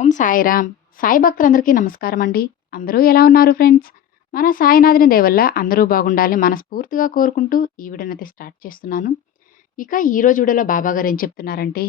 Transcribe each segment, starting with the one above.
ఓం సాయిరామ్. సాయి భక్తులందరికీ నమస్కారం అండి. అందరూ ఎలా ఉన్నారు ఫ్రెండ్స్? మన సాయినాథుని దేవల్ల అందరూ బాగుండాలి మనస్ఫూర్తిగా కోరుకుంటూ ఈ వీడియోనైతే స్టార్ట్ చేస్తున్నాను. ఇక ఈరోజు వీడియోలో బాబాగారు ఏం చెప్తున్నారంటే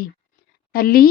తల్లి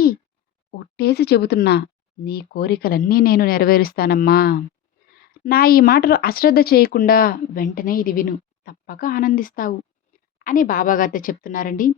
ఒట్టేసి చెబుతున్నా నీ కోరికలన్నీ నేను నెరవేరుస్తానమ్మా. నా ఈ మాటలు అశ్రద్ధ చేయకుండా వెంటనే ఇది విను తప్పక ఆనందిస్తావు అని బాబాగారితో చెప్తున్నారండి.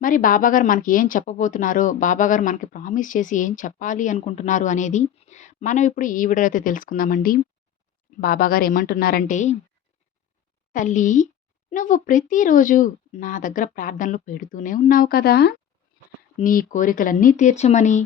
మరి బాబాగారు మనకి ఏం చెప్పబోతున్నారో బాబాగారు మనకి ప్రామిస్ చేసి ఏం చెప్పాలి అనుకుంటున్నారు అనేది మనం ఇప్పుడు ఈ వీడియోలో అయితే తెలుసుకుందామండి. బాబాగారు ఏమంటున్నారంటే తల్లి నువ్వు ప్రతిరోజు నా దగ్గర ప్రార్థనలు పెడుతూనే ఉన్నావు కదా! నీ కోరికలన్నీ తీర్చమని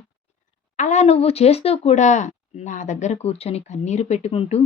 అలా నువ్వు చేస్తూ కూడా నా దగ్గర కూర్చొని కన్నీరు పెట్టుకుంటూ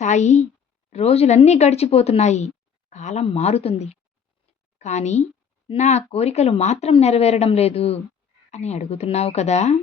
సాయి రోజులన్నీ గడిచిపోతున్నాయి కాలం మారుతుంది. కానీ నా కోరికలు మాత్రం నెరవేరడం లేదు అని అడుగుతున్నావు కదా?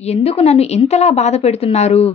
ఎందుకు నన్ను ఇంతలా బాధ పెడుతున్నారు?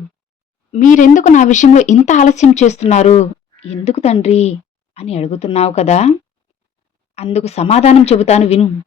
మీరెందుకు నా విషయంలో ఇంత ఆలస్యం చేస్తున్నారు? ఎందుకు తండ్రి? అని అడుగుతున్నావు కదా? అందుకు సమాధానం చెబుతాను విను.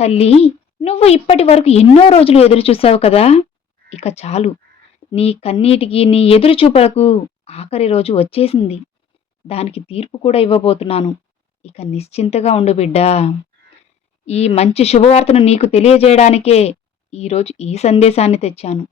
తల్లి నువ్వు ఇప్పటి వరకు ఎన్నో రోజులు ఎదురు చూసావు కదా? ఇక చాలు. నీ కన్నీటికి నీ ఎదురుచూపలకు ఆఖరి రోజు వచ్చేసింది. దానికి తీర్పు కూడా ఇవ్వబోతున్నాను. ఇక నిశ్చింతగా ఉండు బిడ్డా. ఈ మంచి శుభవార్తను నీకు తెలియజేయడానికే ఈరోజు ఈ సందేశాన్ని తెచ్చాను.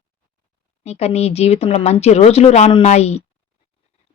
ఇక నీ జీవితంలో మంచి రోజులు రానున్నాయి.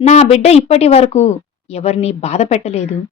నా బిడ్డ ఇప్పటి వరకు ఎవరిని బాధ పెట్టలేదు.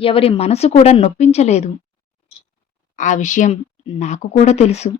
ఎవరి మనసు కూడా నొప్పించలేదు. ఆ విషయం నాకు కూడా తెలుసు.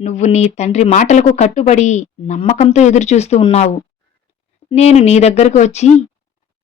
నువ్వు నీ తండ్రి మాటలకు కట్టుబడి నమ్మకంతో ఎదురుచూస్తూ ఉన్నావు. నేను నీ దగ్గరకు వచ్చి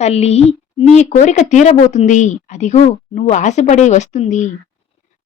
తల్లి నీ కోరిక తీరబోతుంది. అదిగో నువ్వు ఆశపడే వస్తుంది.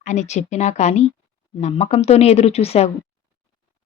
అని చెప్పినా కాని నమ్మకంతోనే ఎదురు చూశావు.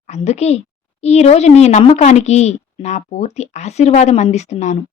అందుకే ఈరోజు నీ నమ్మకానికి నా పూర్తి ఆశీర్వాదం అందిస్తున్నాను.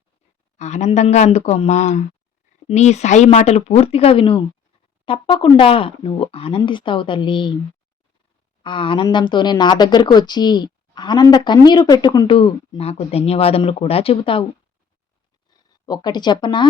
ఆనందంగా అందుకోమ్మా నీ సాయి మాటలు పూర్తిగా విను. తప్పకుండా నువ్వు ఆనందిస్తావు తల్లి. ఆ ఆనందంతోనే నా దగ్గరకు వచ్చి ఆనంద కన్నీరు పెట్టుకుంటూ నాకు ధన్యవాదములు కూడా చెబుతావు. ఒక్కటి చెప్పనా?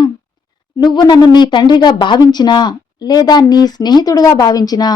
నువ్వు నన్ను నీ తండ్రిగా భావించినా లేదా నీ స్నేహితుడిగా భావించినా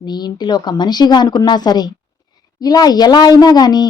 నీ ఇంటిలో ఒక మనిషిగా అనుకున్నా సరే ఇలా ఎలా అయినా కానీ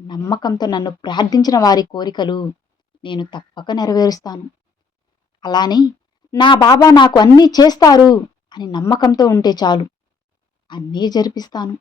నమ్మకంతో నన్ను ప్రార్థించిన వారి కోరికలు నేను తప్పక నెరవేరుస్తాను. అలానే నా బాబా నాకు అన్నీ చేస్తారు అని నమ్మకంతో ఉంటే చాలు. అన్నీ జరిపిస్తాను.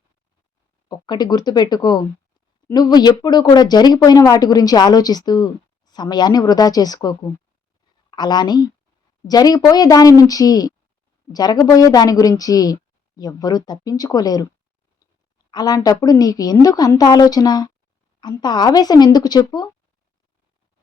ఒక్కటి గుర్తుపెట్టుకో నువ్వు ఎప్పుడూ కూడా జరిగిపోయిన వాటి గురించి ఆలోచిస్తూ సమయాన్ని వృధా చేసుకోకు. అలానే జరిగిపోయే దాని నుంచి జరగబోయే దాని గురించి ఎవ్వరూ తప్పించుకోలేరు. అలాంటప్పుడు నీకు ఎందుకు అంత ఆలోచన? అంత ఆవేశం ఎందుకు చెప్పు?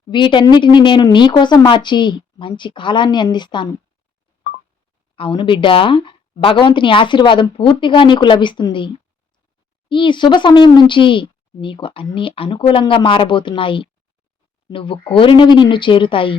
వీటన్నిటిని నేను నీకోసం మార్చి మంచి కాలాన్ని అందిస్తాను. అవును బిడ్డా భగవంతుని ఆశీర్వాదం పూర్తిగా నీకు లభిస్తుంది. ఈ శుభ సమయం నుంచి నీకు అన్నీ అనుకూలంగా మారబోతున్నాయి. నువ్వు కోరినవి నిన్ను చేరుతాయి.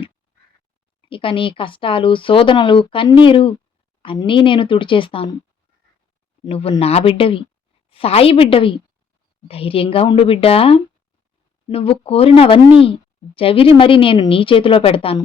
ఇక నీ కష్టాలు శోధనలు కన్నీరు అన్నీ నేను తుడిచేస్తాను. నువ్వు నా బిడ్డవి సాయి బిడ్డవి. ధైర్యంగా ఉండు బిడ్డా. నువ్వు కోరినవన్నీ జవిరి మరి నేను నీ చేతిలో పెడతాను.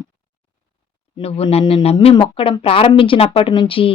నువ్వు నన్ను నమ్మి మొక్కడం ప్రారంభించినప్పటి నుంచి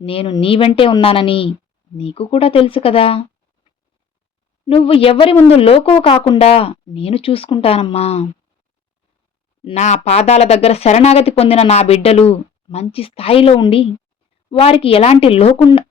నేను నీ వెంటే ఉన్నానని నీకు కూడా తెలుసు కదా. నువ్వు ఎవరి ముందు లోకో కాకుండా నేను చూసుకుంటానమ్మా. నా పాదాల దగ్గర శరణాగతి పొందిన నా బిడ్డలు మంచి స్థాయిలో ఉండి వారికి ఎలాంటి లోకుండా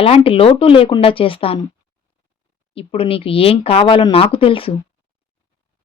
ఎలాంటి లోటు లేకుండా చేస్తాను. ఇప్పుడు నీకు ఏం కావాలో నాకు తెలుసు.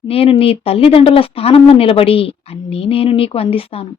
నేను నీ తల్లిదండ్రుల స్థానంలో నిలబడి అన్నీ నేను నీకు అందిస్తాను.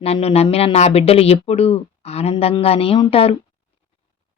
నన్ను నమ్మిన నా బిడ్డలు ఎప్పుడూ ఆనందంగానే ఉంటారు.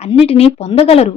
అన్నిటినీ పొందగలరు.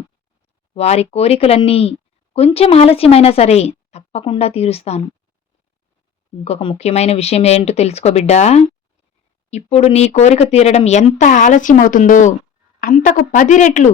వారి కోరికలన్నీ కొంచెం ఆలస్యమైనా సరే తప్పకుండా తీరుస్తాను. ఇంకొక ముఖ్యమైన విషయం ఏంటో తెలుసుకో బిడ్డా. ఇప్పుడు నీ కోరిక తీరడం ఎంత ఆలస్యం అవుతుందో అంతకు పది రెట్లు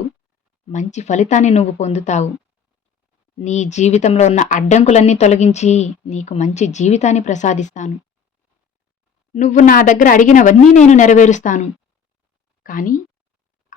మంచి ఫలితాన్ని నువ్వు పొందుతావు. నీ జీవితంలో ఉన్న అడ్డంకులన్నీ తొలగించి నీకు మంచి జీవితాన్ని ప్రసాదిస్తాను. నువ్వు నా దగ్గర అడిగినవన్నీ నేను నెరవేరుస్తాను. కానీ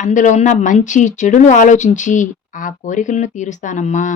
అందులో ఉన్న మంచి చెడులు ఆలోచించి ఆ కోరికలను తీరుస్తానమ్మా.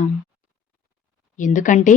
ఎందుకంటే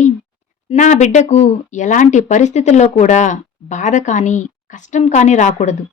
నా బిడ్డకు ఎలాంటి పరిస్థితుల్లో కూడా బాధ కానీ కష్టం కానీ రాకూడదు.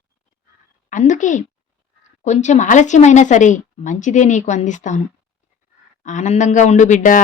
అందుకే కొంచెం ఆలస్యమైనా సరే మంచిదే నీకు అందిస్తాను. ఆనందంగా ఉండు బిడ్డా.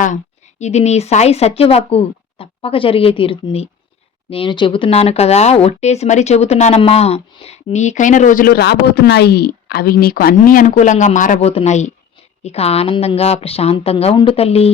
ఇది నీ సాయి సత్యవాక్కు తప్పక జరిగే తీరుతుంది. నేను చెబుతున్నాను కదా ఒట్టేసి మరీ చెబుతున్నానమ్మా. నీకైన రోజులు రాబోతున్నాయి. అవి నీకు అన్నీ అనుకూలంగా మారబోతున్నాయి. ఇక ఆనందంగా ప్రశాంతంగా ఉండు తల్లి.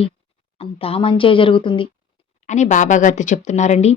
అంతా మంచే జరుగుతుంది. అని బాబాగారితో చెప్తున్నారండి.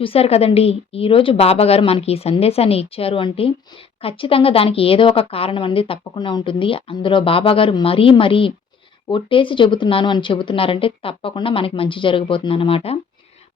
చూశారు కదండి ఈరోజు బాబాగారు మనకి ఈ సందేశాన్ని ఇచ్చారు అంటే ఖచ్చితంగా దానికి ఏదో ఒక కారణం అనేది తప్పకుండా ఉంటుంది. అందులో బాబాగారు మరీ మరీ ఒట్టేసి చెబుతున్నాను అని చెబుతున్నారంటే తప్పకుండా మనకి మంచి జరిగిపోతుంది అనమాట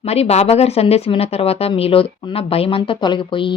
మరి బాబాగారి సందేశం విన్న తర్వాత మీలో ఉన్న భయం అంతా తొలగిపోయి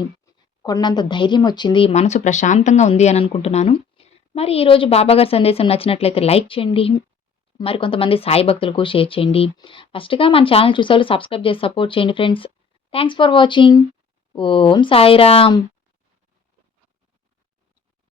కొండంత ధైర్యం వచ్చింది మనసు ప్రశాంతంగా ఉంది అని అనుకుంటున్నాను. మరి ఈరోజు బాబాగారి సందేశం నచ్చినట్లయితే లైక్ చేయండి. మరి కొంతమంది సాయి భక్తులకు షేర్ చేయండి. ఫస్ట్గా మన ఛానల్ చూసేవాళ్ళు సబ్స్క్రైబ్ చేసి సపోర్ట్ చేయండి friends. Thanks for watching Om Sairam.